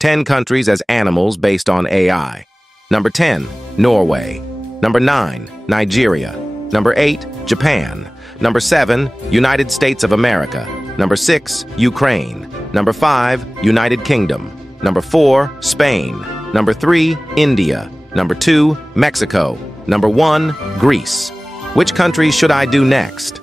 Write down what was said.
10 countries as animals based on AI. Number 10, Norway. Number 9, Nigeria. Number 8, Japan. Number 7, United States of America. Number 6, Ukraine. Number 5, United Kingdom. Number 4, Spain. Number 3, India. Number 2, Mexico. Number 1, Greece. Which country should I do next?